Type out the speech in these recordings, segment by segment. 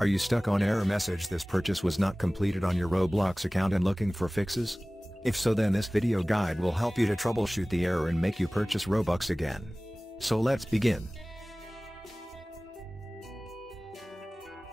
Are you stuck on error message this purchase was not completed on your Roblox account and looking for fixes? If so then this video guide will help you to troubleshoot the error and make you purchase Robux again. So let's begin.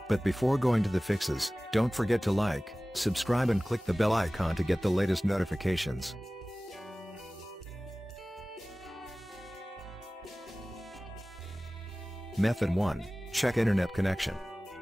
But before going to the fixes, don't forget to like, subscribe and click the bell icon to get the latest notifications. Method 1, check internet connection.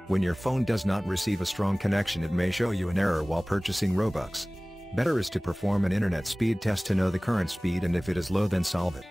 When your phone does not receive a strong connection it may show you an error while purchasing Robux. Better is to perform an internet speed test to know the current speed and if it is low then solve it.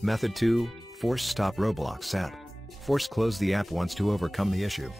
Method 2, Force Stop Roblox app. Force close the app once to overcome the issue.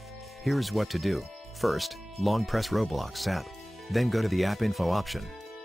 Here's what to do. First, long press Roblox app. Then go to the app info option.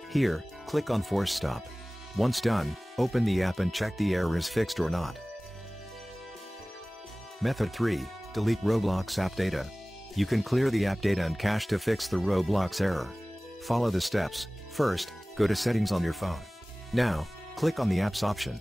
Here, click on Force Stop. Once done, open the app and check the error is fixed or not. Method 3, delete Roblox app data. You can clear the app data and cache to fix the Roblox error. Follow the steps. First, go to settings on your phone. Now, click on the apps option.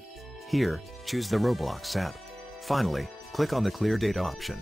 Here, choose the Roblox app. Finally, click on the clear data option.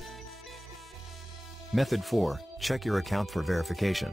Method 4, check your account for verification.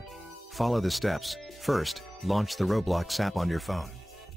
Follow the steps. First, launch the Roblox app on your phone.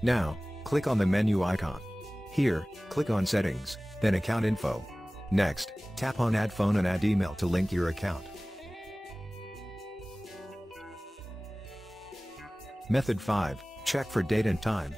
Now, click on the menu icon. Here, click on Settings, then Account Info. Next, tap on Add Phone and add email to link your account. Method 5, check for date and time.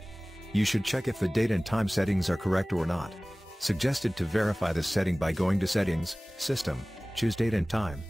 You should check if the date and time settings are correct or not. Suggested to verify this setting by going to Settings, System, choose Date and Time.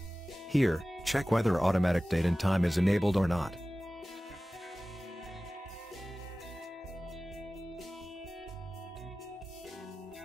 Here, check whether automatic date and time is enabled or not.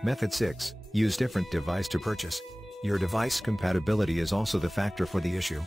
Method 6, use different device to purchase. Your device compatibility is also the factor for the issue.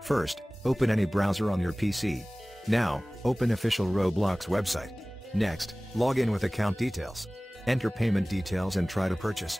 First, open any browser on your PC. Now, open official Roblox website. Next, log in with account details. Enter payment details and try to purchase.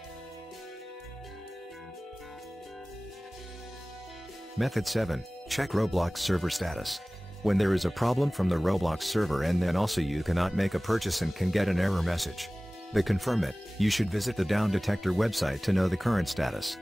Method 7, check Roblox server status. When there is a problem from the Roblox server and then also you cannot make a purchase and can get an error message. To confirm it, you should visit the Down Detector website to know the current status.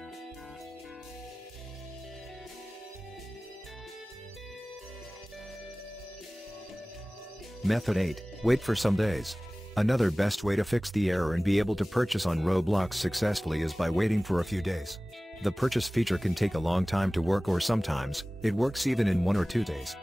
Method 8, wait for some days. Another best way to fix the error and be able to purchase on Roblox successfully is by waiting for a few days. The purchase feature can take a long time to work or sometimes, it works even in one or two days.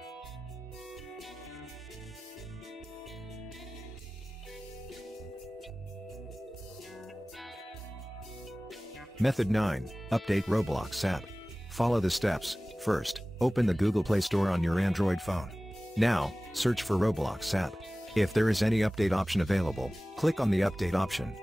Method 9, Update Roblox app. Follow the steps, first, open the Google Play Store on your Android phone. Now, search for Roblox app. If there is any update option available, click on the update option.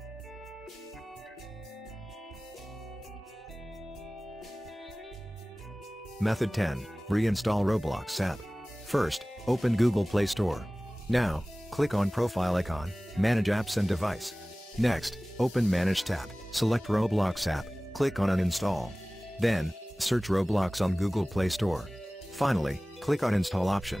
Method 10, reinstall Roblox app. First, open Google Play Store. Now, click on Profile icon, Manage Apps and Device. Next, open Manage tab, select Roblox app, click on Uninstall. Then, search Roblox on Google Play Store. Finally, click on Install option.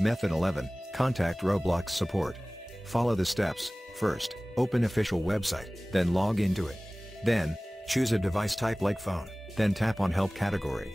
Method 11, contact Roblox support. Follow the steps, first, open official website, then log into it. Then, choose a device type like phone, then tap on Help category.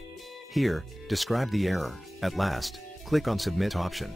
Here, describe the error, at last, click on Submit option.